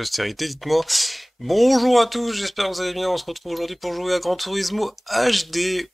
Dites-moi. Bonjour à tous, j'espère que vous allez bien. On se retrouve aujourd'hui pour jouer à Gran Turismo HD.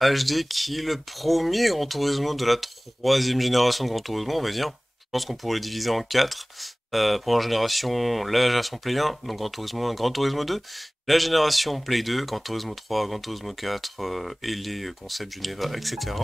HD qui est le premier Gran Turismo de la troisième génération de Gran Turismo, on va dire. Je pense qu'on pourrait le diviser en quatre. Euh, première génération, la génération Play 1, donc Gran Turismo 1, Gran Turismo 2. La génération Play 2, Gran Turismo 3, Gran Turismo 4 euh, et les concepts Geneva, etc.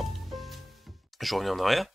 Je reviens en arrière.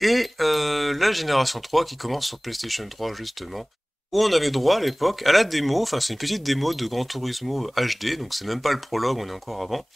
Et euh, la génération 3 qui commence sur PlayStation 3 justement, où on avait droit à l'époque à la démo, enfin c'est une petite démo de Gran Turismo HD, donc c'est même pas le prologue, on est encore avant,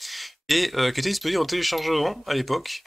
et euh, qui était disponible en téléchargement à l'époque.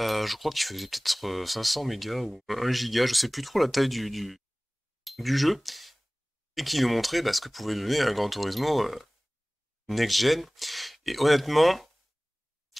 Euh, je crois qu'il faisait peut-être 500 mégas ou 1 giga, je sais plus trop la taille du, jeu, et qui nous montrait bah, ce que pouvait donner un Gran Turismo next-gen. Et honnêtement,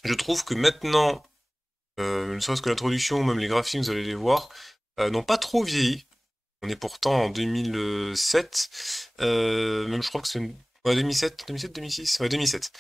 je trouve que maintenant, euh, ne serait-ce que l'introduction, même les graphismes, vous allez les voir, euh, n'ont pas trop vieilli. On est pourtant en 2007. Euh, même je crois que c'est... Ouais, 2007, 2007, 2006 Ouais, 2007.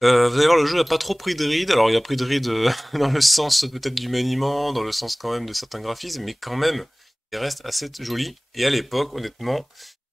vous allez voir, le jeu n'a pas trop pris de ride. Alors, il a pris de ride dans le sens peut-être du maniement, dans le sens quand même de certains graphismes, mais quand même, il reste assez joli. Et à l'époque, honnêtement,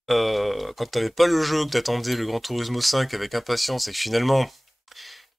quand t'avais pas le jeu, que t'attendais le Grand Turismo 5 avec impatience, et que finalement,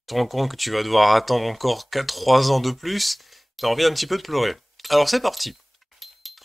te rends compte que tu vas devoir attendre encore 4-3 ans de plus, t'as envie un petit peu de pleurer. Alors c'est parti.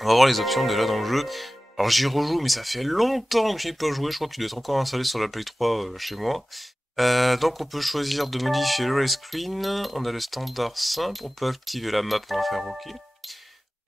On va voir les options déjà dans le jeu. Alors j'y rejoue, mais ça fait longtemps que j'y ai pas joué. Je crois qu'il doit être encore installé sur la Play 3 euh, chez moi. Euh, donc on peut choisir de modifier le screen. On a le standard simple. On peut activer la map, on va faire OK.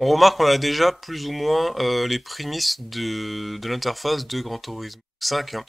On remarque qu'on a déjà plus ou moins euh, les prémices de, l'interface de Gran Turismo 5. Hein,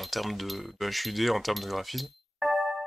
en termes de, HUD, en termes de graphisme.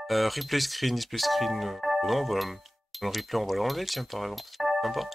Replay screen, display screen, non, voilà. Le replay, on va l'enlever, tiens, par exemple. Sympa.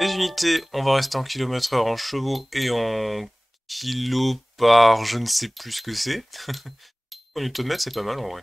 Les unités, on va rester en kilomètres heure, en chevaux et en kilos par je ne sais plus ce que c'est. en newton-mètre, c'est pas mal en vrai.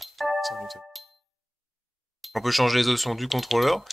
On peut changer les options du contrôleur.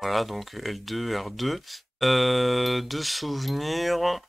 Voilà, donc L2, R2. Euh, de souvenirs...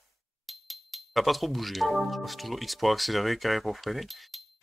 Ça va pas trop bouger. Hein. Je toujours X pour accélérer, carré pour freiner.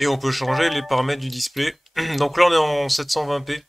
Et on peut changer les paramètres du display. Donc là, on est en 720p.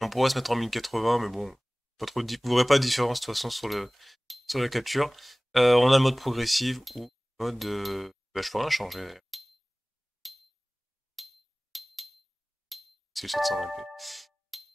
On pourrait se mettre en 1080, mais bon, pas trop vous pas de différence de toute façon sur, le... sur la capture. Euh, on a le mode progressif ou mode... Bah, je peux rien changer. C'est le 720p.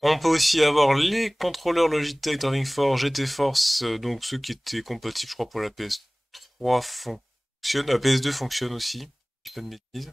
On peut aussi avoir les contrôleurs Logitech Driving Force, GT Force, euh, donc ceux qui étaient compatibles, je crois, pour la PS3 fonctionnent. La PS2 fonctionne aussi, pas de bêtises.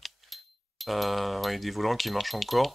Euh, il y a des volants qui marchent encore.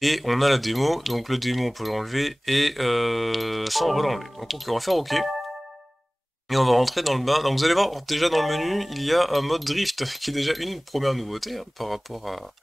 Et on a la démo, donc le démo on peut l'enlever, et euh, ça on va l'enlever. Donc on va faire OK. Et on va rentrer dans le bain. Donc vous allez voir, déjà dans le menu, il y a un mode drift, qui est déjà une première nouveauté hein, par rapport à,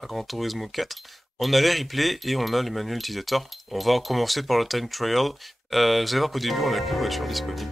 à Gran Turismo 4. On a les replays et on a les manuels utilisateurs. On va commencer par le time trial. Euh, vous allez voir qu'au début on a qu'une voiture disponible.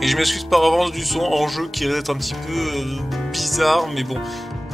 Et je m'excuse par avance du son en jeu qui d'être un petit peu euh, bizarre, mais bon,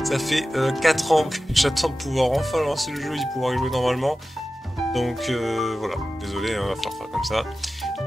ça fait 4 euh, ans que j'attends de pouvoir enfin lancer le jeu et pouvoir y jouer normalement. Donc euh, voilà, désolé, hein, on va falloir faire comme ça.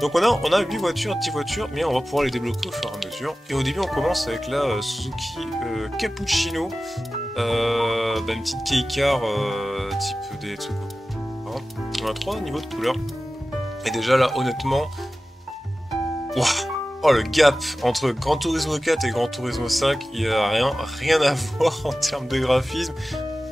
Donc on a, on a 8 voitures, 10 voitures, mais on va pouvoir les débloquer au fur et à mesure. Et au début on commence avec la Suzuki Cappuccino, bah, une petite K-Car type des On a 3 niveaux de couleurs. Et déjà là honnêtement... Waouh Oh le gap entre Gran Turismo 4 et Gran Turismo 5, il n'y a rien, rien à voir en termes de graphisme.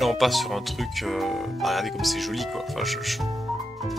Là on passe sur un truc... Euh... Ah, regardez comme c'est joli quoi.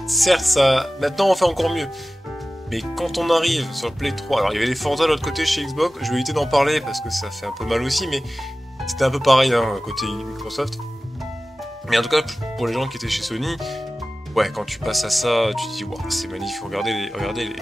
Certes ça... Maintenant on fait encore mieux. Mais quand on arrive sur le Play 3... Alors il y avait les Forza de l'autre côté chez Xbox, je vais éviter d'en parler parce que ça fait un peu mal aussi, mais c'était un peu pareil hein, côté Microsoft. Mais en tout cas pour les gens qui étaient chez Sony, ouais quand tu passes à ça, tu te dis waouh c'est magnifique, regardez les, regardez les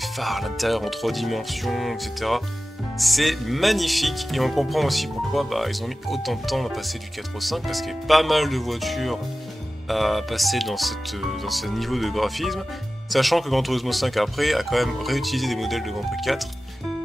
phares à l'intérieur en trois dimensions, etc. C'est magnifique et on comprend aussi pourquoi bah, ils ont mis autant de temps à passer du 4 au 5 parce qu'il y a pas mal de voitures à passer dans, cette, dans ce niveau de graphisme. Sachant que Gran Turismo 5 après a quand même réutilisé des modèles de Grand Prix 4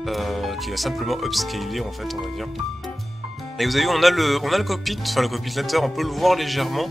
euh, qu'il a simplement upscalé en fait on va dire. Et vous avez vu on a le, on a le cockpit, enfin le cockpit l'intérieur on peut le voir légèrement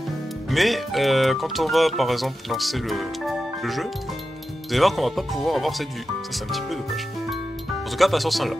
mais euh, quand on va par exemple lancer le jeu, vous allez voir qu'on va pas pouvoir avoir cette vue. Ça, c'est un petit peu dommage. En tout cas, pas sur celle-là.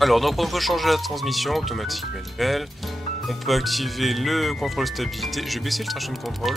Alors, donc on peut changer la transmission automatique manuelle. On peut activer le contrôle stabilité. Je vais baisser le traction control.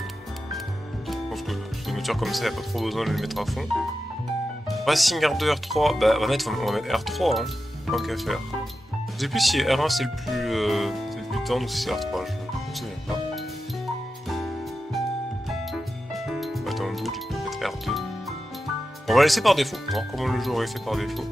Je pense que sur une voiture comme ça, il n'y a pas trop besoin de le mettre à fond. Racing R2, R3, bah on va mettre, on va mettre R3, hein, tant qu'à faire. Je sais plus si R1 c'est le plus euh, c'est le plus tendre ou si c'est R3, je me souviens pas. On va laisser par défaut, voir comment le jeu aurait fait par défaut.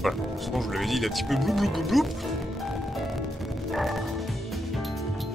Voilà, souvent je vous l'avais dit, il a un petit peu blou blou blou blou.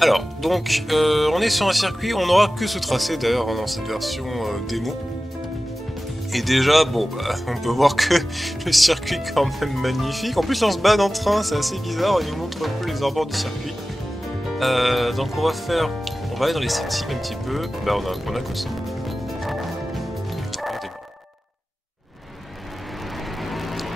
Alors, donc, euh, on est sur un circuit, on n'aura que ce tracé d'ailleurs dans cette version euh, démo. Et déjà, bon, bah, on peut voir que le circuit est quand même magnifique. En plus, on se bat en train, c'est assez bizarre, il nous montre un peu les abords du circuit. Euh, donc on va faire... Va aller dans les settings un petit peu. Bah, on a, on a que ça.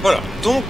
Voilà, donc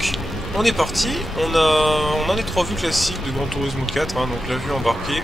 on est parti, on a, on a les trois vues classiques de Gran Turismo 4, hein, donc la vue embarquée,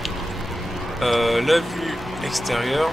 euh, la vue extérieure,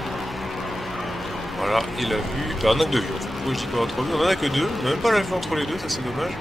voilà, et la vue, bah, on a que deux vues, pourquoi je dis qu'on a trois vues, on en a que deux, on même pas la vue entre les deux, ça c'est dommage.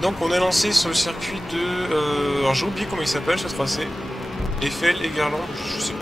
Donc on est lancé sur le circuit de, euh, alors j'ai oublié comment il s'appelle ce tracé, Eiffel et Garland, je sais pas.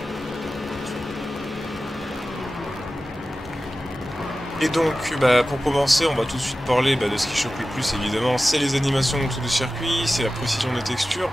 Et donc, bah, pour commencer, on va tout de suite parler bah, de ce qui choque le plus, évidemment, c'est les animations autour du circuit, c'est la précision des textures.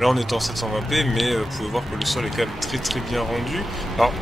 Là, on est en 720p, mais euh, vous pouvez voir que le sol est quand même très très bien rendu. Alors,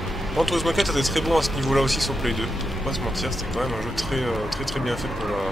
Turismo 4 était très bon à ce niveau-là aussi sur Play 2, on pas se mentir, c'était quand même un jeu très euh, très très bien fait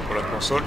pour la, console.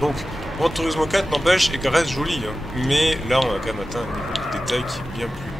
Donc, Gran Turismo 4 n'empêche et reste joli, hein. mais là, on a quand même atteint un niveau de détail qui est bien plus, grand.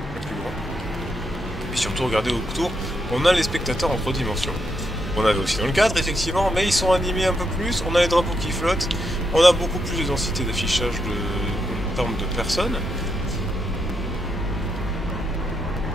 Et surtout, regardez autour, on a les spectateurs en trois dimensions. On avait aussi dans le cadre, effectivement, mais ils sont animés un peu plus. On a les drapeaux qui flottent. On a beaucoup plus de densité d'affichage de... en termes de personnes.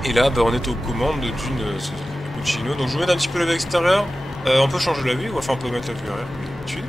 Et là, bah, on est aux commandes d'une cappuccino. Donc je vous mets un petit peu la vue extérieure. Euh, on peut changer la vue, enfin on peut mettre la vue arrière, comme d'habitude.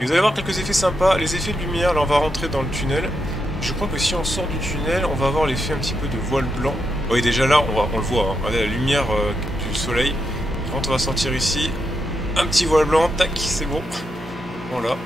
Et vous allez voir quelques effets sympas. Les effets de lumière, là on va rentrer dans le tunnel. Je crois que si on sort du tunnel, on va avoir l'effet un petit peu de voile blanc. Oui, déjà là, on, on le voit. Hein. Regardez la lumière euh, du soleil. Quand on va sortir ici, un petit voile blanc, tac, c'est bon. Voilà.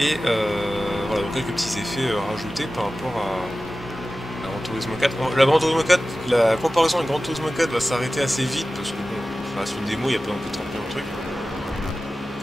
Et euh, voilà, donc quelques petits effets euh, rajoutés par rapport à, à Gran Turismo 4. La Gran Turismo 4, la comparaison avec Gran Turismo 4 va s'arrêter assez vite parce que bon, ça une démo, il n'y a pas non plus 30 millions de trucs.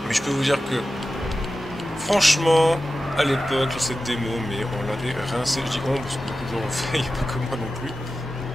Mais je peux vous dire que, franchement, à l'époque, cette démo, mais on l'avait rincé, je dis on, parce que beaucoup de gens l'ont fait, il n'y a pas que moi non plus.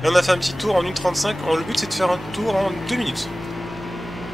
Et on a fait un petit tour en 1.35, le but c'est de faire un tour en 2 minutes.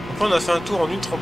Donc là on a fait un tour en 1.38. Donc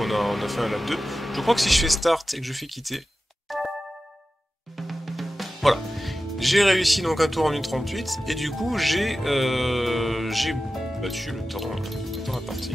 on a, on a fait un lap 2. Je crois que si je fais start et que je fais quitter... Voilà. J'ai réussi donc un tour en 1.38 et du coup j'ai euh, j'ai battu le temps, le temps imparti.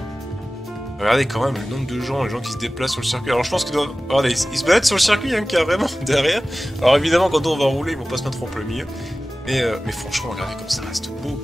Regardez quand même le nombre de gens, les gens qui se déplacent sur le circuit. Alors je pense qu'ils doivent... Regardez, ils se baladent sur le circuit hein, carrément derrière. Alors évidemment quand on va rouler, ils vont pas se mettre en plein milieu. Mais, euh, mais franchement, regardez comme ça reste beau.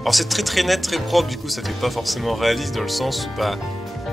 Alors c'est très très net, très propre, du coup ça fait pas forcément réaliste dans le sens où bah,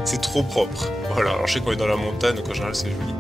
c'est trop propre. Voilà, alors je sais qu'on est dans la montagne, donc en général c'est joli.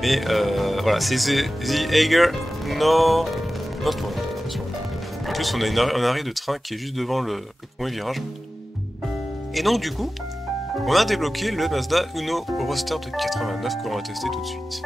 Mais euh, voilà, c'est The Hager No... Not Point, attention. En plus on a une arrêt, un arrêt de train qui est juste devant le, le premier virage. Et donc du coup, on a débloqué le Mazda Uno Roadster de 89 qu'on va tester tout de suite.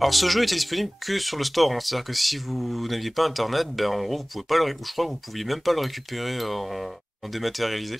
Alors ce jeu était disponible que sur le store, hein. c'est-à-dire que si vous n'aviez pas internet, ben en gros vous pouvez pas le je crois que vous pouviez même pas le récupérer en, dématérialisé,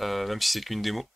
euh, même si c'est qu'une démo.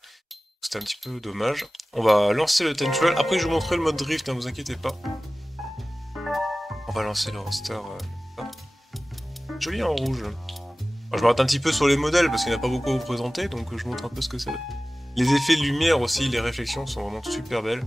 C'était un petit peu dommage. On va lancer le Tentual, après je vous montrerai le mode drift, ne vous inquiétez pas. On va lancer le roster. Euh, Joli en rouge. je m'arrête un petit peu sur les modèles parce qu'il n'y a pas beaucoup à vous présenter, donc je montre un peu ce que c'est. Les effets de lumière aussi, les réflexions sont vraiment super belles.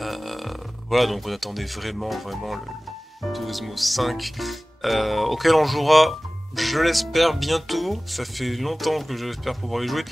Euh, voilà, donc on attendait vraiment, vraiment le, Turismo 5, euh, auquel on jouera, je l'espère, bientôt. Ça fait longtemps que j'espère pouvoir y jouer.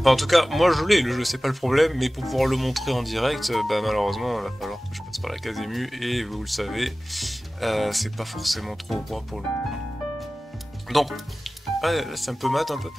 Enfin, en tout cas, moi je l'ai, le jeu, c'est pas le problème, mais pour pouvoir le montrer en direct, euh, bah malheureusement, il va falloir que je passe par la case émue, et vous le savez, c'est pas forcément trop au pour le Donc, c'est un peu mat, un peu.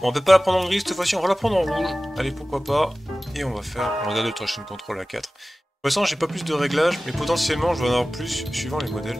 Bon, on peut pas la prendre en gris cette fois-ci, on va la prendre en rouge. Allez, pourquoi pas. Et on va faire, on va regarder le traction control à 4. Pour l'instant, j'ai pas plus de réglages, mais potentiellement, je vais en avoir plus suivant les modèles.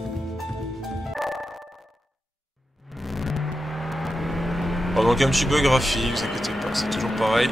Bon, donc un petit bug graphique, vous inquiétez pas, c'est toujours pareil.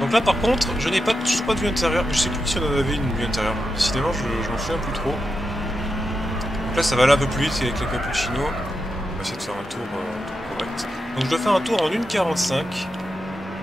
Donc là, par contre, je n'ai pas, toujours pas de vue intérieure. Je sais plus si on en avait une vue intérieure. Décidément, je, je m'en souviens plus trop. Donc là, ça va aller un peu plus vite avec le cappuccino. va essayer de faire un tour, euh, correct. Donc je dois faire un tour en 1.45.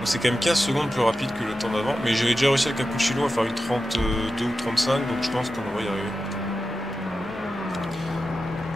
C'est quand même 15 secondes plus rapide que le temps d'avant. Mais j'avais déjà réussi à Cappuccino à faire une 32 ou 35, donc je pense qu'on va y arriver.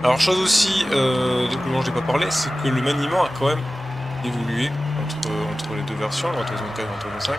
Alors chose aussi, euh, dont je n'ai pas parlé, c'est que le maniement a quand même évolué entre, entre les deux versions, entre 24 et entre 25.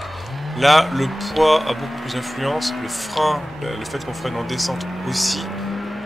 Là, le poids a beaucoup plus d'influence, le frein, le fait qu'on freine en descente aussi.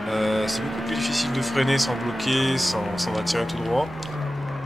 Euh, c'est beaucoup plus difficile de freiner sans bloquer, sans, sans attirer tout droit.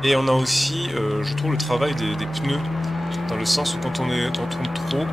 Et on a aussi, euh, je trouve, le travail des, pneus, dans le sens où quand on, est, on tourne trop,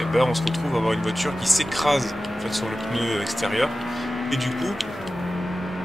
eh ben, on se retrouve à avoir une voiture qui s'écrase sur le pneu extérieur. Et du coup,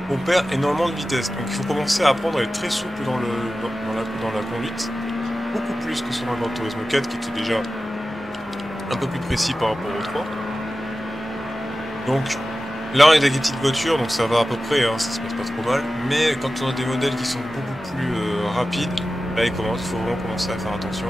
on perd énormément de vitesse. Donc il faut commencer à apprendre à être très souple dans, le, dans, la, conduite. Beaucoup plus que sur un Gran Turismo 4 qui était déjà un peu plus précis par rapport au 3. Donc là on est avec des petites voitures, donc ça va à peu près, hein, ça se passe pas trop mal. Mais quand on a des modèles qui sont beaucoup plus euh, rapides, là il, commence, faut vraiment commencer à faire attention.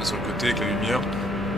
On sur le côté avec la lumière.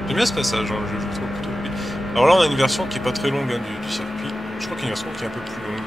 J'aime bien ce passage, hein, je, je trouve plutôt. Alors là on a une version qui est pas très longue hein, du, circuit. Je crois qu'il y a une version qui est un peu plus longue.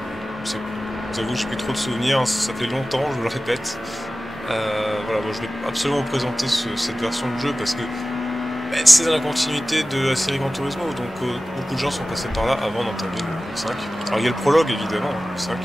Vous avoue, j'ai plus trop de souvenirs, ça fait longtemps, je le répète. Euh, voilà, moi je vais absolument présenter cette version de jeu parce que bah, c'est dans la continuité de la série Gran Turismo, donc euh, beaucoup de gens sont passés par là avant d'entamer le 5. Alors il y a le prologue évidemment, hein, le 5.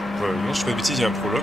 Euh, je, non, je fais bêtises, il y a un prologue.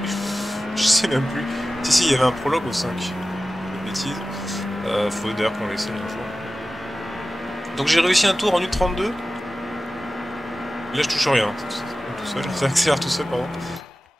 je sais même plus. Si, si, il y avait un prologue au 5. Pas de bêtises. Euh, faut d'ailleurs qu'on l'essaie un jour. Donc j'ai réussi un tour en U32. Là, je touche rien. Tout seul. Ça accélère tout seul, pardon.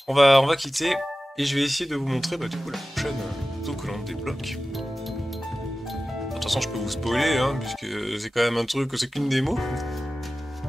On va, on va quitter. Et je vais essayer de vous montrer, bah, du coup, la prochaine auto que l'on débloque. De toute façon, je peux vous spoiler, hein, puisque c'est quand même un truc, c'est qu'une démo.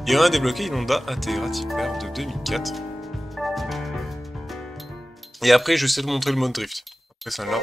Il y a un débloqué une Honda Integra Type R de 2004. Et après, je vais de vous montrer le mode drift. Après celle-là.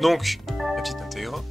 Donc, la petite Integra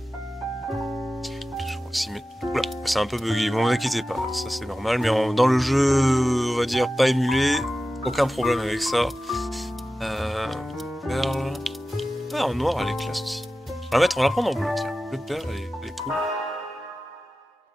c'est un peu buggy. Bon, ne inquiétez pas, ça c'est normal. Mais dans le jeu, on va dire pas émulé, aucun problème avec ça. Euh, perle. Ah, en noir, elle est classe aussi. On va la mettre, on va la prendre en bleu, tiens. Le perle, elle est, cool.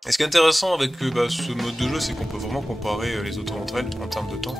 Et ce qui est intéressant avec euh, bah, ce mode de jeu, c'est qu'on peut vraiment comparer euh, les autos entre elles en termes de temps.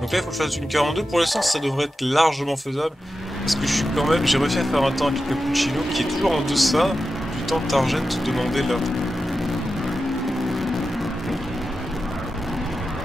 Donc là, il faut que je fasse une 42. Pour l'instant, ça devrait être largement faisable. Parce que je suis quand même, j'ai réussi à faire un temps avec le Cappuccino qui est toujours en deçà du temps de Targent demandé là.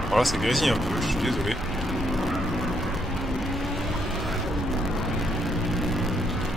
Alors là, c'est grésille un peu, je suis désolé.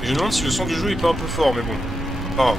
Et je me demande si le son du jeu est pas un peu fort, mais bon, pas grave.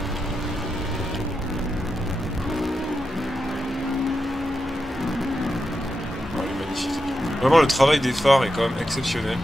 Vraiment, le travail des phares est quand même exceptionnel.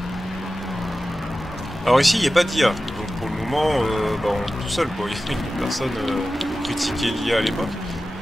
Alors ici, il n'y a pas d'IA, donc pour le moment, euh, bah, on est tout seul, quoi. Il y a personne euh, l'IA à l'époque.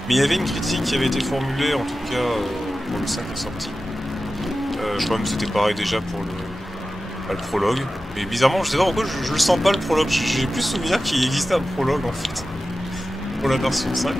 Mais il y avait une critique qui avait été formulée, en tout cas... Euh, pour le 5 est sorti. Je crois même que c'était pareil déjà pour le, bah, le prologue. Mais bizarrement, je sais pas pourquoi je, le sens pas le prologue. J'ai plus souvenir qu'il existait un prologue en fait. Pour la version 5.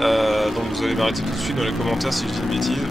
Euh, donc vous allez m'arrêter tout de suite dans les commentaires si je dis une bêtise.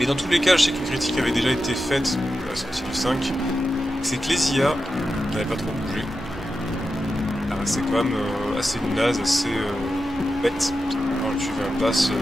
Et dans tous les cas, je sais qu'une critique avait déjà été faite à la sortie du 5. C'est que les IA n'avaient pas trop bougé. C'est quand même euh, assez naze, assez bête. Alors, tu fais un pass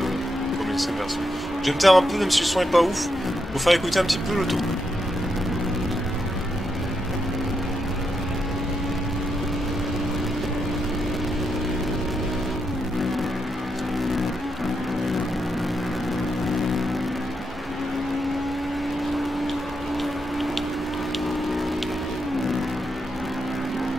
version. Je vais me taire un peu, même si le son est pas ouf, pour faire écouter un petit peu l'auto.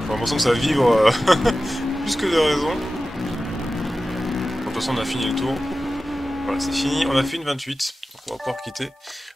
L'impression que ça va vivre euh, plus que de raison. De toute façon, on a fini le tour. Voilà, c'est fini. On a fait une 28. Donc on va pouvoir quitter.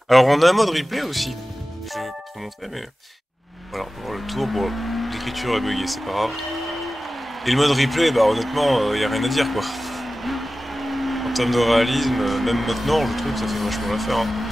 Alors, on a un mode replay aussi. Je vais pas trop montrer, mais... Voilà, on va voir le tour. Bon, l'écriture est buggée, c'est pas grave. Et le mode replay, bah honnêtement, il euh, a rien à dire, quoi. En termes de réalisme, euh, même maintenant, je trouve que ça fait vachement l'affaire. Hein.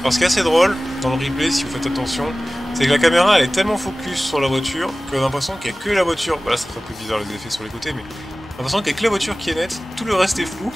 Alors ce qui est assez drôle dans le replay, si vous faites attention, c'est que la caméra elle est tellement focus sur la voiture qu'on a l'impression qu'il n'y a que la voiture. Voilà, ça fait un peu bizarre les effets sur les côtés, mais on a l'impression qu'il n'y a que la voiture qui est nette, tout le reste est flou.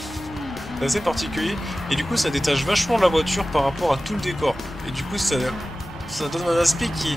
C'est assez particulier, et du coup ça détache vachement la voiture par rapport à tout le décor. Et du coup ça, donne un aspect qui,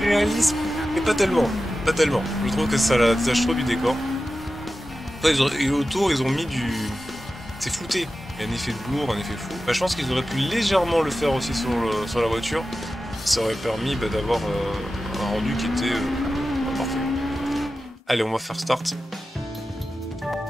réalisme, mais pas tellement. Pas tellement. Je trouve que ça tâche trop du décor. et autour, ils ont mis du... C'est flouté. Il y a un effet lourd, un effet fou. Bah, je pense qu'ils auraient pu légèrement le faire aussi sur, sur la voiture. Ça aurait permis bah, d'avoir euh, un rendu qui était euh, parfait. Allez, on va faire start.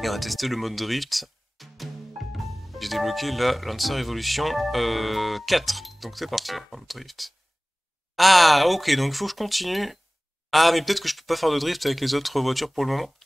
Et on va tester le mode drift. J'ai débloqué la Lancer Evolution euh, 4. Donc c'est parti, on drift. Ah, ok, donc il faut que je continue. Ah, mais peut-être que je peux pas faire de drift avec les autres voitures pour le moment.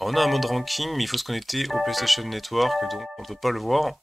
On a un mode ranking, mais il faut se connecter au PlayStation Network, donc on peut pas le voir.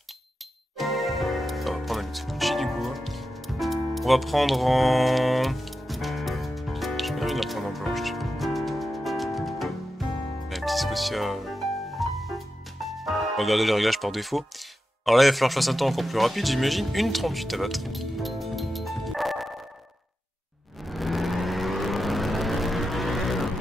On va prendre un petit du coup. Hein. On va prendre en... J'ai bien envie de la prendre en blanche. Un petit Scotia... Regardez les réglages par défaut. Alors là, il va falloir que je fasse un temps encore plus rapide, j'imagine. Une 38 à battre.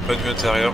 Pas de intérieur.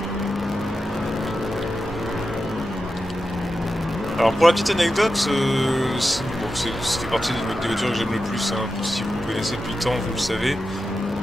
Alors pour la petite anecdote, euh, fait partie des voitures que j'aime le plus. Hein. Si vous connaissez depuis le temps, vous le savez,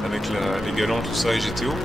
avec les galants, tout ça et GTO.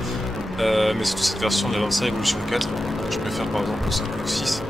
Euh, mais surtout cette version de la Lancer Evolution 4, je préfère par exemple le 5 ou 6.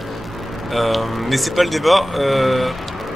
Euh, mais c'est pas le débat. Euh,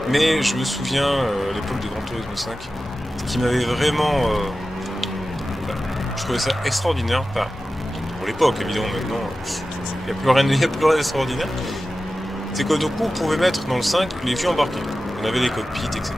mais je me souviens à l'époque de Gran Turismo 5, qui m'avait vraiment. je trouvais ça extraordinaire. Pas pour l'époque, évidemment, maintenant, il n'y a plus rien, a plus rien d'extraordinaire. C'est on pouvait mettre dans le 5 les vues embarquées. On avait les cockpits, etc.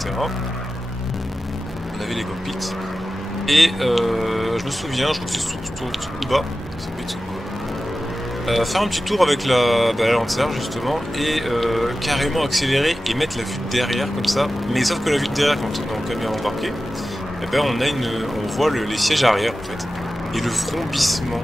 On avait les cockpits. Et je me souviens, je crois que c'est Tsukuba, euh, faire un petit tour avec la, bah, Lancer justement et euh, carrément accélérer et mettre la vue de derrière comme ça. Mais sauf que la vue de derrière quand on est en caméra embarquée, eh ben, on, a une, on voit les sièges arrière en fait. Et le frombissement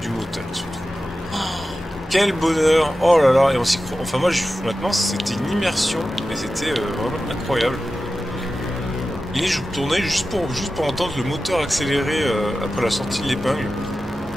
du moteur surtout. Quel bonheur Oh là là Et on s'y croit. Enfin moi maintenant c'était une immersion et c'était euh, vraiment incroyable. Et je tournais juste pour, juste pour entendre le moteur accélérer après la sortie de l'épingle.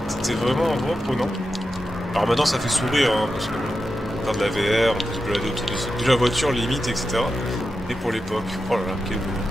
C'était vraiment, vraiment prenant. Alors maintenant ça fait sourire, hein, parce que faire de la VR, on peut se autour de, la voiture limite, etc. Et pour l'époque, oh là là, quel bonheur.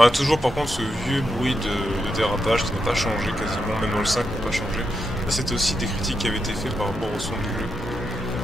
On a toujours par contre ce vieux bruit de, dérapage qui n'a pas changé quasiment, même dans le 5 n'a pas changé. Ça c'était aussi des critiques qui avaient été faites par rapport au son du jeu,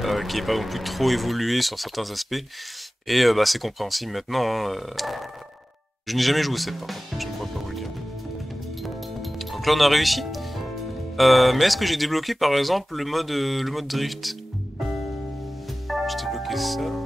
euh, qui n'est pas non plus trop évolué sur certains aspects. Et euh, bah, c'est compréhensible maintenant. Hein, euh, je n'ai jamais joué 7 par contre, je ne pourrais pas vous le dire. Donc là on a réussi. Mais est-ce que j'ai débloqué par exemple le mode, le mode drift? J'ai débloqué ça.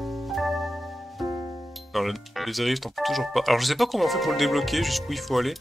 Non, le, drift on peut toujours pas. Alors je sais pas comment on fait pour le débloquer, jusqu'où il faut aller.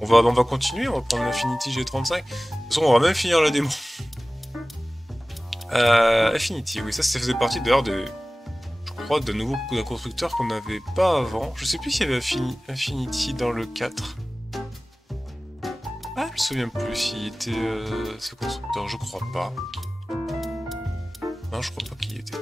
On va, on va continuer, on va prendre l'Infinity G35. De toute façon on va même finir la démo. Euh, Affinity, oui ça, ça faisait partie d'ailleurs de crois, d'un nouveau constructeur qu'on n'avait pas avant. Je sais plus s'il y avait Infinity dans le 4. Ah, je me souviens plus s'il était euh, ce constructeur, je crois pas. Non, je crois pas qu'il y était.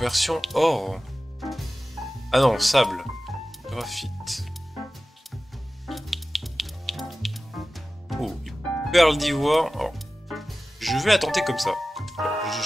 En, en version or. Ah non, sable. Graphite. Oh, perle d'ivoire. Je vais la tenter comme ça.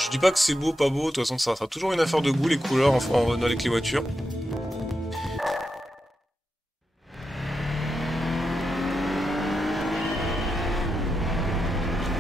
Je, dis pas que c'est beau, pas beau, de toute façon ça sera toujours une affaire de goût les couleurs en, avec les voitures.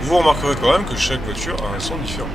Vous remarquerez quand même que chaque voiture a un son différent.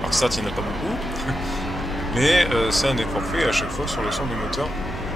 Alors certes il n'y en a pas beaucoup, mais euh, c'est un effort fait à chaque fois sur le son du moteur.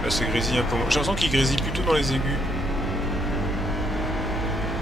Là c'est grésille un peu moins. J'ai l'impression qu'il grésille plutôt dans les aigus.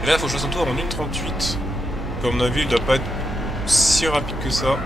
Et là il faut que je fasse un tour en 1.38. Comme on a vu, il doit pas être si rapide que ça.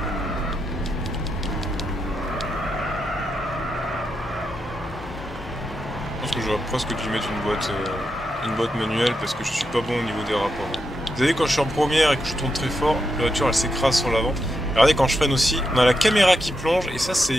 Je pense que j'aurais presque dû mettre une boîte, euh, une boîte manuelle parce que je suis pas bon au niveau des rapports. Vous savez quand je suis en première et que je tourne très fort, la voiture elle s'écrase sur l'avant. Regardez quand je freine aussi, on a la caméra qui plonge et ça c'est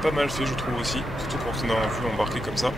pas mal fait je trouve aussi, surtout quand on a un vue embarqué comme ça.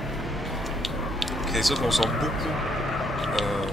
Et ça qu'on sent beaucoup euh,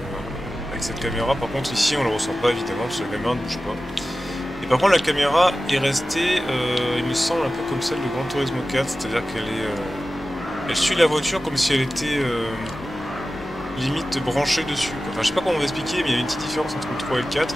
avec cette caméra, par contre ici on le ressent pas évidemment parce que la caméra ne bouge pas. Et par contre la caméra est restée, euh, il me semble, un peu comme celle de Gran Turismo 4, c'est-à-dire qu'elle est, euh, elle suit la voiture comme si elle était limite branchée dessus. Enfin je sais pas comment on va expliquer, mais il y a une petite différence entre le 3 et le 4.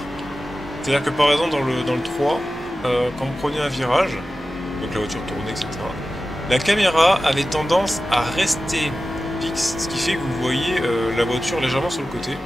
C'est-à-dire que par exemple dans le, dans le 3, quand vous prenez un virage, donc la voiture tournait, etc. La caméra avait tendance à rester fixe, ce qui fait que vous voyez euh, la voiture légèrement sur le côté.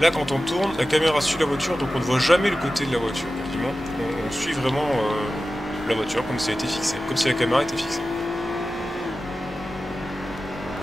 Là, quand on tourne, la caméra suit la voiture, donc on ne voit jamais le côté de la voiture. On, on suit vraiment euh, la voiture comme si elle était fixée, comme si la caméra était fixée.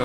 Ah.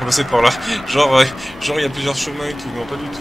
On va par là. Genre, euh, genre il y a plusieurs chemins et tout. Non, pas du tout.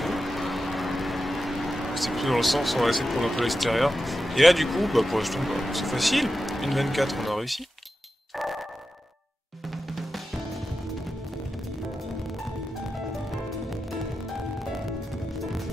C'est plus dans le sens, on va essayer de prendre un peu l'extérieur. Et là, du coup, bah, pour l'instant, bah, c'est facile. Une 24, on a réussi.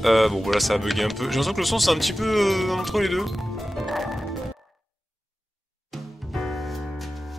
Euh, bon, voilà, ça a bugué un peu. J'ai l'impression que le son, c'est un petit peu euh, entre les deux.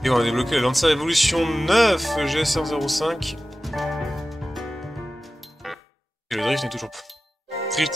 Et on a débloqué la Lancer Evolution 9 GSR 05. Et le drift n'est toujours pas...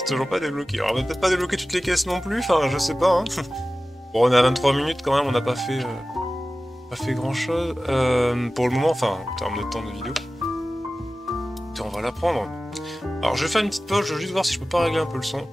Toujours pas débloqué. Alors on va peut-être pas débloquer toutes les caisses non plus, enfin je sais pas. Hein. bon on est à 23 minutes quand même, on n'a pas fait... Euh, pas fait grand chose. Euh, pour le moment, enfin en termes de temps de vidéo. On va la prendre. Alors je vais faire une petite pause, je vais juste voir si je peux pas régler un peu le son.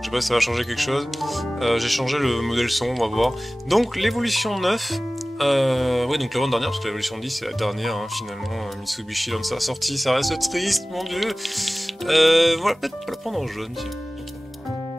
Je sais pas si ça va changer quelque chose. Euh, J'ai changé le modèle son, on va voir. Donc l'évolution 9. Euh, ouais, donc la dernière, parce que l'évolution 10 c'est la dernière, hein, finalement. Euh, Mitsubishi sa sortie, ça reste triste, mon dieu. Euh, voilà, peut-être la prendre en jaune, tiens.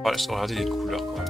Voilà, je regarder les couleurs quand même.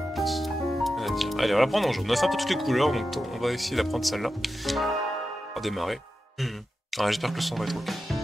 Allez, on va la prendre en jaune. On a fait un peu toutes les couleurs, donc on va essayer d'apprendre celle-là. On va démarrer. Hmm. J'espère que le son va être ok.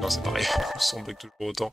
Non, c'est pareil, le son bug toujours autant.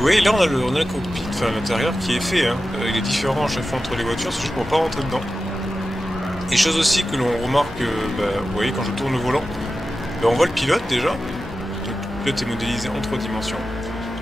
Oui, là on a le, cockpit, enfin l'intérieur qui est fait. Hein. Euh, il est différent à chaque fois entre les voitures, c'est juste pour pas rentrer dedans. Et chose aussi que l'on remarque, euh, bah, vous voyez quand je tourne le volant, bah, on voit le pilote déjà. le pilote est modélisé en trois dimensions.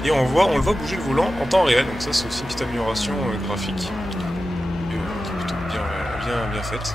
Et on voit, on le voit bouger le volant en temps réel, donc ça c'est aussi une petite amélioration euh, graphique. qui est plutôt bien, bien, bien faite.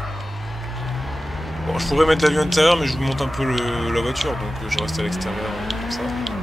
Bon, je pourrais mettre la vue intérieure, mais je vous monte un peu la voiture, donc je reste à l'extérieur, euh, comme ça.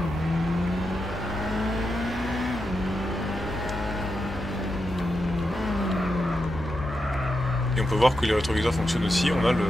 Et on peut voir que les rétroviseurs fonctionnent aussi, on a le,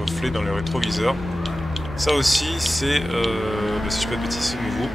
reflet dans les rétroviseurs. Ça aussi, c'est, euh, bah, si je peux pas de bêtises, c'est nouveau.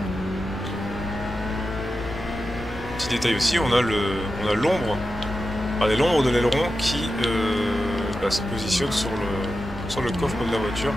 Petit détail aussi, on a l'ombre, l'ombre de l'aileron qui bah, se positionne sur le, coffre de la voiture.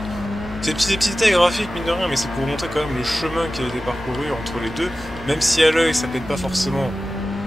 C'est des petits détails graphiques, mine de rien, mais c'est pour montrer quand même le chemin qui a été parcouru entre les deux. Même si à l'œil, ça peut-être pas forcément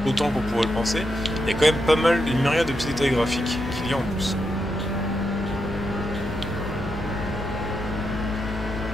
autant qu'on pourrait le penser, il y a quand même pas mal, une myriade de petits détails graphiques qu'il y a en plus.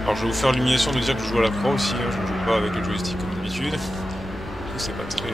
Alors je vais vous faire l'illumination de dire que je joue à la croix aussi, hein. je ne joue pas avec le joystick comme d'habitude. C'est pas très... Euh,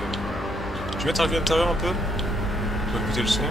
je vais mettre un vue intérieur un peu, pour écouter le son.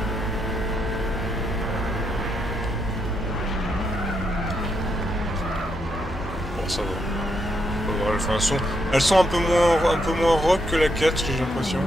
ça va. elles, sont, elles sont un peu moins, un peu moins rock que la 4, j'ai l'impression.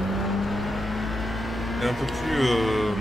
Un peu plus... Euh,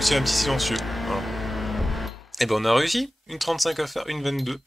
si un petit silencieux. Et eh ben on a réussi. Une 35 à faire, une 22.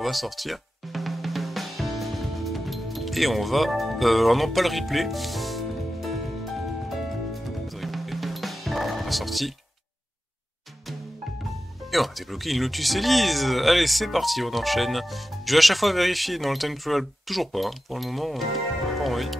On va sortir. Et on va... Euh, non, pas le replay. On. Et on a débloqué une Lotus Elise Allez, c'est parti, on enchaîne. Je vais à chaque fois vérifier dans le time trial. Toujours pas, hein. pour le moment, on pas envie.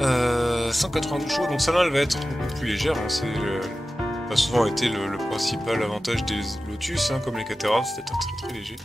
Euh, 192 chevaux, donc celle-là, elle va être beaucoup plus légère. Hein. C'est souvent été le, principal avantage des Lotus, hein, comme les Caterham, c'était très très léger.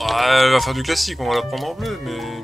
Ah, elle va faire du classique, on va la prendre en bleu, mais...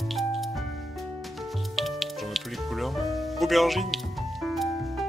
J'en ai plus les couleurs. Aubergine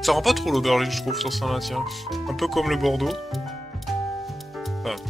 ça rend pas trop l'aubergine, je trouve, sur ça là tiens. Un peu comme le Bordeaux.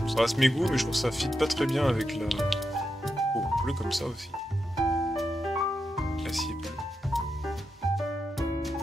Ça reste mes goûts, mais je trouve que ça fit pas très bien avec la... Oh, bleu comme ça aussi.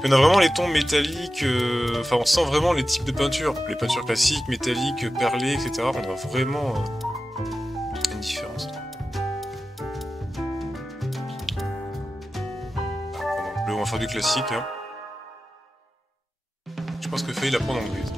On a vraiment les tons métalliques, euh, enfin on sent vraiment les types de peintures. Les peintures classiques, métalliques, perlées, etc. On a vraiment euh, une différence. on va faire du classique. Hein pense que failli la prendre en grise.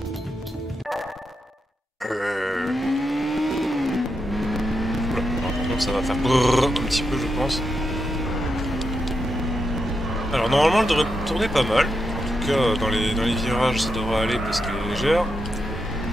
Euh... Voilà, ça va faire un petit peu, je pense. Alors, normalement, elle devrait tourner pas mal. En tout cas, dans les, dans les virages, ça devrait aller parce qu'elle est légère.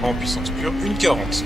en puissance pure, une 40.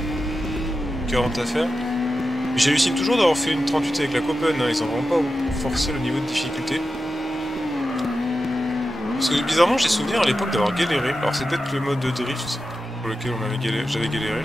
40 à faire. J'hallucine toujours d'avoir fait une 38 avec la Copen, hein. ils ont vraiment pas forcé le niveau de difficulté. Parce que bizarrement j'ai souvenir à l'époque d'avoir galéré, alors c'est peut-être le mode de drift pour lequel j'avais galéré.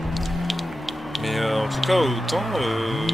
Mais euh, en tout cas autant, euh...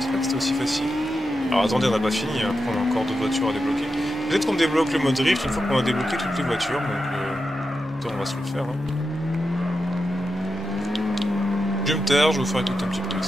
c'est pas que c'était aussi facile. Alors attendez, on n'a pas fini, hein. on a encore deux voitures à débloquer. Peut-être qu'on débloque le mode drift une fois qu'on a débloqué toutes les voitures, donc euh... on va se le faire. Hein. Je vais me taire, je vais vous faire écouter un petit peu le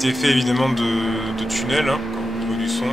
Petit effet évidemment de, tunnel, hein, au niveau du son.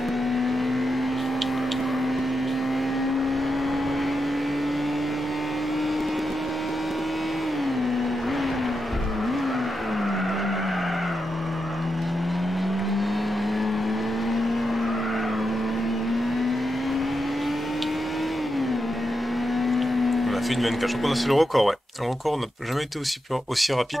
On a fait une 24. Je crois qu'on a fait le record, ouais. Le record n'a jamais été aussi rapide.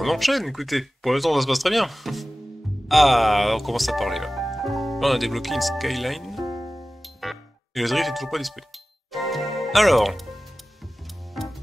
On enchaîne, écoutez. Pour temps, ça se passe très bien. Ah, on commence à parler, là. Là, on a débloqué une skyline. Et le drift est toujours pas disponible. Alors...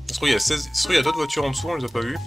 Ça se trouve, il y a, 16... il y a d'autres voitures en dessous, on les a pas vues.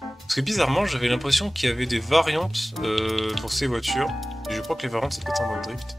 Parce que bizarrement, j'avais l'impression qu'il y avait des variantes euh, pour ces voitures. Et je crois que les variantes, c'est peut-être en mode drift.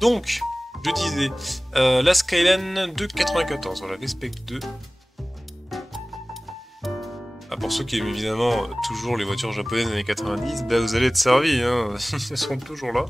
Donc, je disais, euh, la Skyline de 94, voilà, l'Espec 2. Pour ceux qui aiment évidemment toujours les voitures japonaises des années 90, bah vous allez être servis, hein. Elles sont toujours là.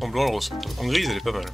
En blanc, elle ressemble. En grise, elle est pas mal.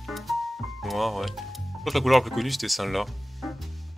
Noir, ouais. Je crois que la couleur la plus connue, c'était celle-là.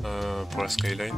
Euh, pour la Skyline.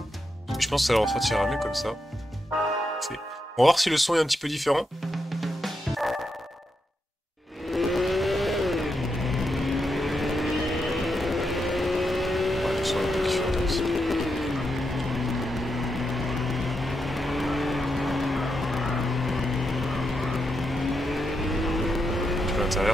Je pense que ça leur ressortira mieux comme ça. On va voir si le son est un petit peu différent.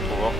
pour voir.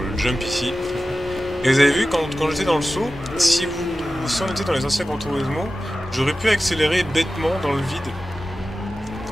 Le jump ici. Et vous avez dans le saut, si vous si on était dans les anciens Gran Turismo, j'aurais pu accélérer bêtement dans le vide.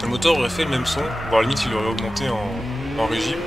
Le moteur aurait fait le même son, voire limite il aurait augmenté en, en régime.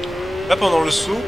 Là pendant le saut,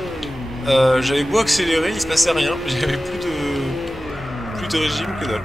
euh, j'avais beau accélérer, il se passait rien, j'avais plus de plus de régime que dalle.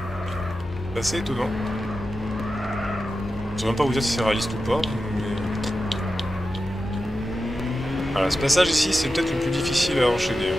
C'est assez étonnant. Je sais même pas vous dire si c'est réaliste ou pas, Voilà, ce passage ici, c'est peut-être le plus difficile à enchaîner.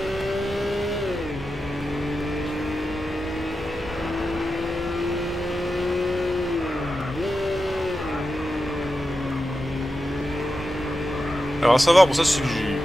Alors à savoir, bon ça c'est du...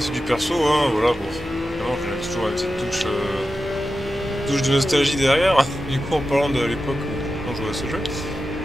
c'est du perso, hein, voilà, bon. Évidemment, toujours une petite touche... Euh, touche de nostalgie derrière, du coup en parlant de l'époque où on jouait à ce jeu.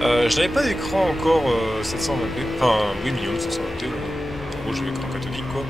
Euh, je n'avais pas d'écran encore 720p, euh, enfin oui millions 720p, j'ai l'écran cathodique quoi.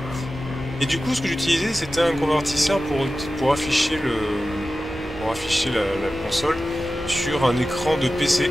Et du coup ce que j'utilisais c'était un convertisseur pour, pour afficher le pour afficher la, console sur un écran de PC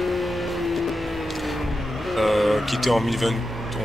qui était en 1020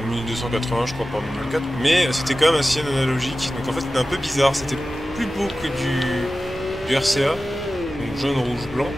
en 1280 je crois pas en 1024 mais c'était quand même signe analogique donc en fait c'était un peu bizarre c'était plus beau que du, RCA donc jaune rouge blanc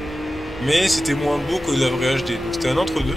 mais c'était moins beau que de la vraie HD donc c'était un entre deux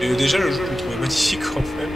et déjà le jeu je le trouvais magnifique en fait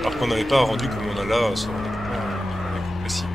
alors qu'on n'avait pas rendu comme on a là sur un écran classique.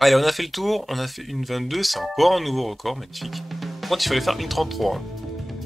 Allez, on a fait le tour, on a fait une 22, c'est encore un nouveau record, magnifique. Par contre, il fallait faire une 33. Hein.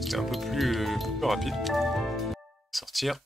C'était un peu plus, euh, plus rapide. Sortir.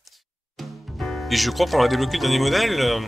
Et je crois qu'on a débloqué le dernier modèle. Euh,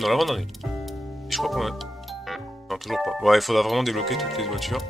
non, l'avant-dernier. Je crois qu'on a... Non, toujours pas. Ouais, il faudra vraiment débloquer toutes les voitures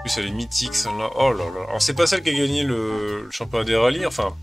plus, elle est mythique, celle-là. Oh là là. Alors, c'est pas celle qui a gagné le, championnat des rallyes. Enfin,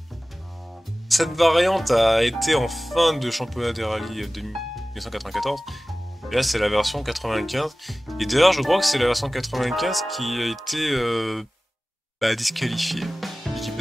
cette variante a été en fin de championnat des rallyes de 1994. Et là, c'est la version 95. Et d'ailleurs, je crois que c'est la version 95 qui a été euh, bah, disqualifiée.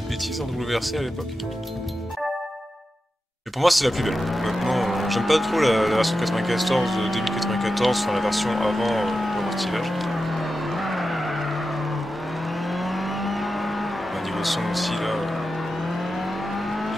De de bêtises en WRC à l'époque. Et pour moi, c'est la plus belle. Maintenant, euh, j'aime pas trop la, version 94, début 94, enfin la version avant euh, l'amortillage. Un niveau son aussi, là.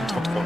Une 33.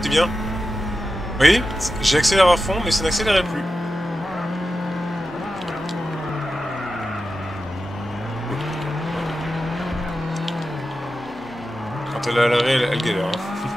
C'est bien. Oui, j'ai accéléré à fond, mais ça n'accélérait plus. Elle galère. Hein.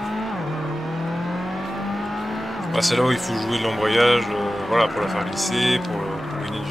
Bah, c'est là où il faut jouer de l'embrayage, euh, voilà, pour la faire glisser, pour, gagner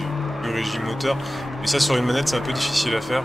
du, régime moteur. Mais ça, sur une manette, c'est un peu difficile à faire.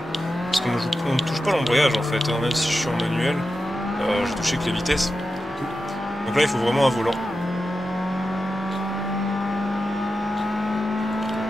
Parce qu'on ne, touche pas l'embrayage, en fait. Hein. Même si je suis en manuel, euh, je touche avec les vitesses. Donc là, il faut vraiment un volant.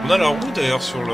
On a la roue d'ailleurs sur le...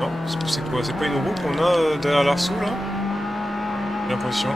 Non, c'est quoi? C'est pas une roue qu'on a euh, derrière l'arceau là? L'impression.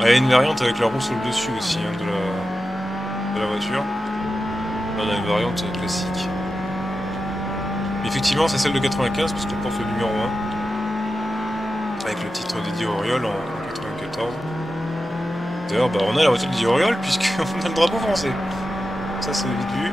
Ah, il y a une variante avec la roue sur le dessus aussi hein, de, la... de la voiture. Là on a une variante classique. effectivement c'est celle de 95 parce qu'on pense au numéro 1. Avec le titre dédié Oriol en 94. D'ailleurs bah, on a la voiture dédiée Oriol puisqu'on a le drapeau français. Ça c'est vite vu.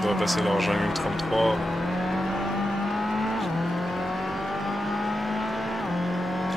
Ça devrait passer dans Jungle 33.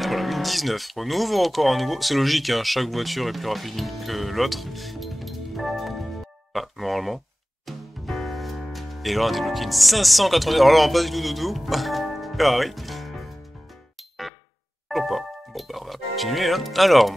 Et voilà, une 19. Renouveau, encore un nouveau. C'est logique, hein, chaque voiture est plus rapide que l'autre. Ah, normalement. Et là, on a débloqué une 580. Alors là, on passe du doudou. Ferrari. Toujours pas. Bon, bah, on va continuer. Hein. Alors.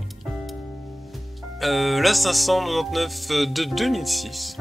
Euh, la 599 de 2006.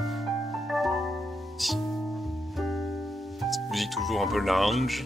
Musique toujours un peu lounge.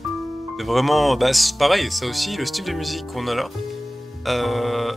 C'est vraiment, bah, pareil, ça aussi, le style de musique qu'on a là, euh,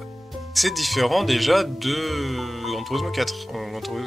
c'est différent déjà de Gran Turismo 4.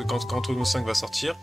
Quand Gran Turismo 5 va sortir,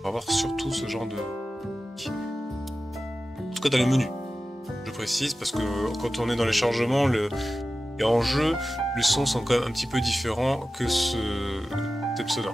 on va voir surtout ce genre de... En tout cas dans les menus, je précise, parce que quand on est dans les chargements, et en jeu, les sons sont quand même un petit peu différents que ce Tepsoda.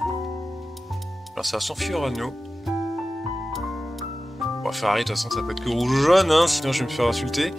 Alors un son Fiorano, Bon, Ferrari, de toute façon, ça peut être que rouge ou jaune, hein, sinon je vais me faire insulter.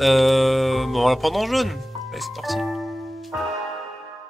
Euh, bon, on va la prendre en jaune. Allez, c'est parti.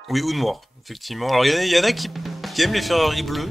Oui, ou noir, effectivement. Alors, il y, en a qui, aiment les Ferrari bleus.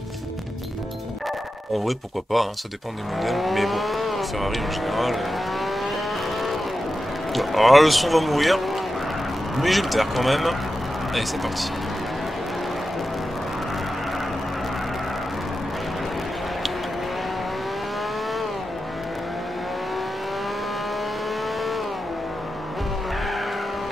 En vrai, pourquoi pas, hein, ça dépend des modèles. Mais bon, Ferrari en général... Euh, Alors le son va mourir. Mais j'ai le taire quand même. Allez, c'est parti.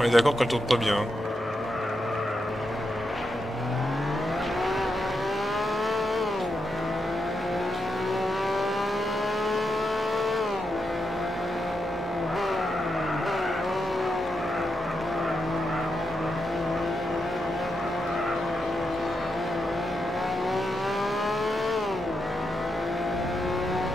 On est d'accord qu'elle tourne pas bien.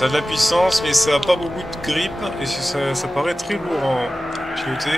Ça a de la puissance, mais ça a pas beaucoup de grip, et ça, paraît très lourd en piloté.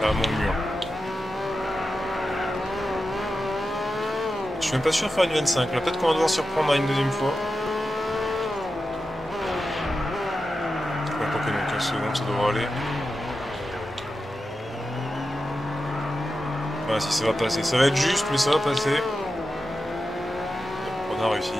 Là, mon mur. Je suis même pas sûr de faire une 25, là peut-être qu'on va devoir s'y reprendre une deuxième fois. pas que dans 15 secondes ça devrait aller. Voilà, si ça va passer. Ça va être juste, mais ça va passer. On a réussi.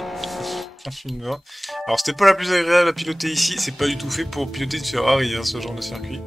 Alors c'était pas la plus agréable à piloter ici, c'est pas du tout fait pour piloter une Ferrari, hein, ce genre de circuit.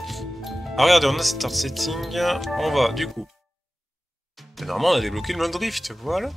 Alors regardez, on a Start Setting, on va du coup... Normalement on a débloqué le mode drift, voilà.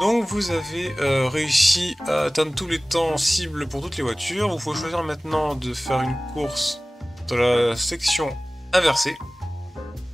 Donc vous avez euh, réussi à atteindre tous les temps cibles pour toutes les voitures. Il faut choisir maintenant de faire une course dans la section inversée.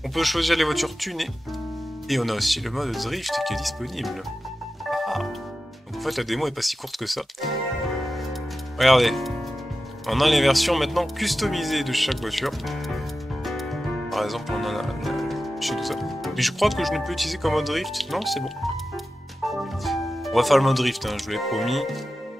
On peut choisir les voitures tunées. Et on a aussi le mode drift qui est disponible. Fait, la démo est pas si courte que ça. Regardez. On a les versions maintenant customisées de chaque voiture. Par exemple, on en a... Je sais tout ça. Mais je crois que je ne peux utiliser comme mode drift. Non, c'est bon. On va faire le mode drift, hein, je vous l'ai promis.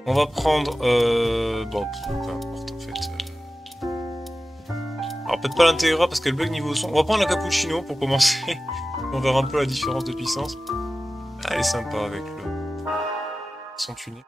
On va prendre... Euh... Bon, peu importe en fait. Alors peut-être pas l'intégra parce qu'elle bug niveau son. On va prendre la cappuccino pour commencer. on verra un peu la différence de puissance. Elle est sympa avec le... son tuné.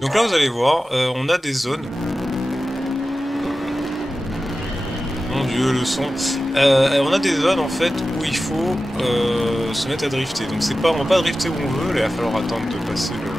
Donc là, vous allez voir, euh, on a des zones. Mon dieu, le son. Euh, on a des zones en fait où il faut euh, se mettre à drifter. Donc c'est pas, on va pas drifter où on veut, là, il va falloir attendre de passer le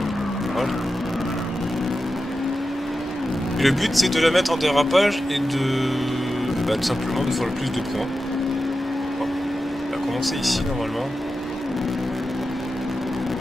Et le but c'est de la mettre en dérapage et de. Bah, tout simplement de faire le plus de points. On va commencer ici normalement.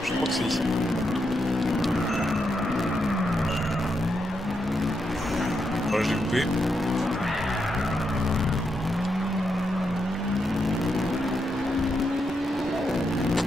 Je crois que c'est ici. Voilà, je l'ai coupé.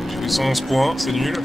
J'ai fait 111 points, c'est nul.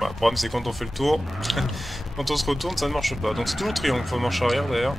Bah, le problème c'est quand on fait le tour, quand on se retourne ça ne marche pas. Donc c'est toujours triomphe, faut marche arrière d'ailleurs.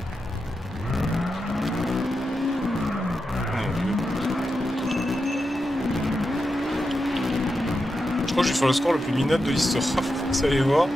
Crois que je vais faire le score le plus minable de l'histoire. Vous allez voir.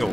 Non.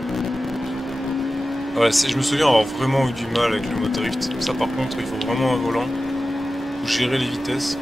Ouais, je me souviens avoir vraiment eu du mal avec le mode. Ça par contre, il faut vraiment un volant pour gérer les vitesses.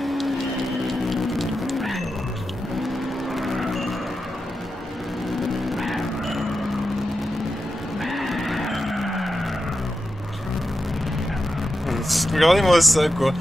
Regardez-moi ça quoi.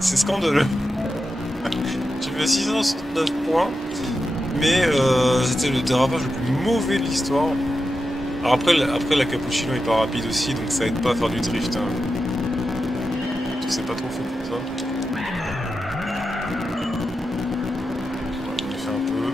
C'est scandaleux. J'ai fait 609 points mais euh, c'était le dérapage le plus mauvais de l'histoire. Alors après, après la cappuccino est pas rapide aussi, donc ça aide pas à faire du drift. Hein. C'est pas trop fait pour ça. on fait un peu.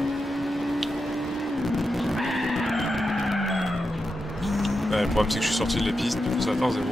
le problème c'est que je suis sorti de la piste, du coup ça va faire 0.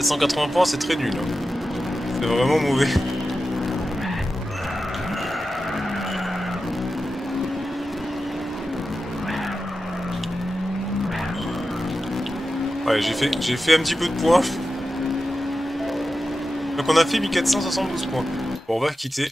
180 points c'est très nul. Hein. C'est vraiment mauvais. Ouais, j'ai fait, j'ai fait un petit peu de points. Donc on a fait 1472 points. Bon, on va quitter.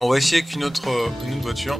On va essayer avec une autre, euh, une autre voiture.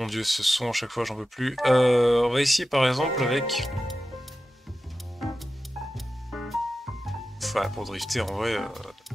Mon dieu, ce son à chaque fois, j'en veux plus. Euh, on va essayer par exemple avec... Enfin, pour drifter, en vrai, euh,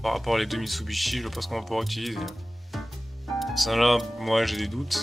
par rapport à les deux Mitsubishi, je pense qu'on va pouvoir utiliser. Ça là, moi j'ai des doutes.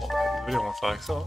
Bon, bah, on va faire avec ça. Hein.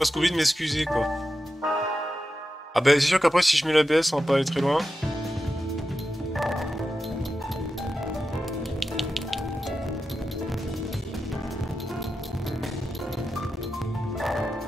Parce qu'on de m'excuser, quoi. Ah bah c'est sûr qu'après si je mets l'ABS on va pas aller très loin.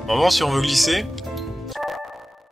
Normalement si on veut glisser,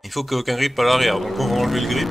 il faut qu'aucun grip à l'arrière, donc on va enlever le grip.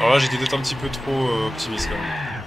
Alors là j'étais peut-être un petit peu trop euh, optimiste quand même.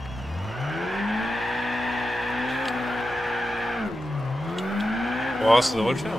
Oh, ça devrait le faire.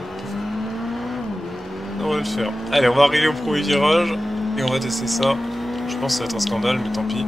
Ça devrait le faire. Allez, on va arriver au premier virage et on va tester ça. Je pense que ça va être un scandale, mais tant pis.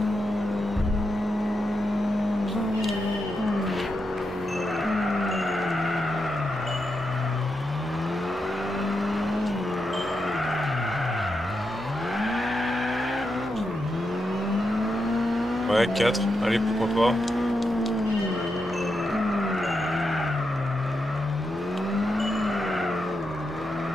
Ouais, 4. Allez, pourquoi pas.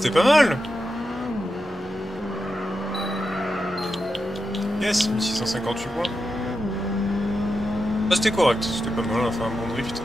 C'était pas mal Yes, 1658 points. Ah, c'était correct, c'était pas mal, fait un bon drift.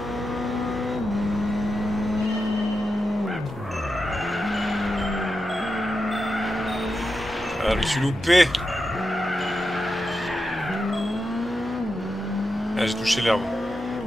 Ah, je suis loupé Ah, j'ai touché l'herbe.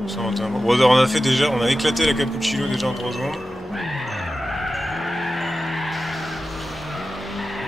121 points. Bon, on a fait déjà, on a éclaté la cappuccino déjà en 3 secondes.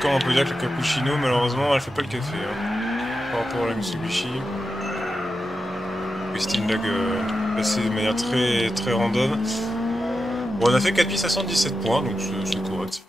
Encore on peut dire que la cappuccino, malheureusement, elle fait pas le café. Hein, par rapport à la Mitsubishi. c'était une de manière très, très random. Bon, on a fait 4717 points, donc c'est correct.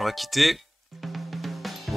On va quitter.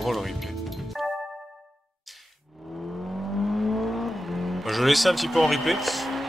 Pour le replay. Je vais laisser un petit peu en replay.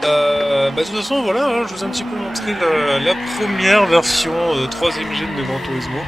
Euh, bah, de toute façon, voilà, hein, je vous ai un petit peu montré la, première version euh, 3 gène de Gran Turismo.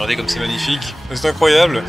Regardez comme c'est magnifique, c'est incroyable.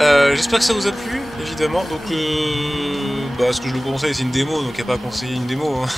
Euh, j'espère que ça vous a plu, évidemment. Donc, euh, bah, ce que je vous conseille, c'est une démo, donc il n'y a pas à conseiller une démo. Hein.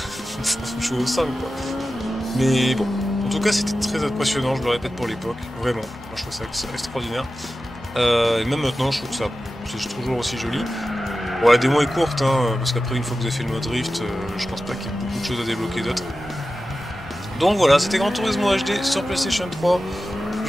suis au 5, quoi. Mais bon, en tout cas, c'était très impressionnant, je le répète pour l'époque, vraiment. Moi, je trouve ça extraordinaire. Euh, et même maintenant, je trouve que ça c'est toujours aussi joli. Bon, la démo est courte, hein, parce qu'après, une fois que vous avez fait le mode drift, je pense pas qu'il y ait beaucoup de choses à débloquer d'autres. Donc voilà, c'était Grand Turismo HD sur PlayStation 3.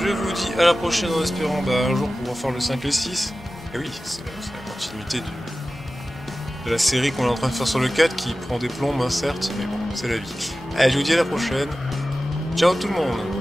Je vous dis à la prochaine en espérant bah, un jour pouvoir faire le 5 et le 6. Et oui, c'est la continuité de la série qu'on est en train de faire sur le 4 qui prend des plombes, hein, certes, mais bon, c'est la vie. Allez, je vous dis à la prochaine. Ciao tout le monde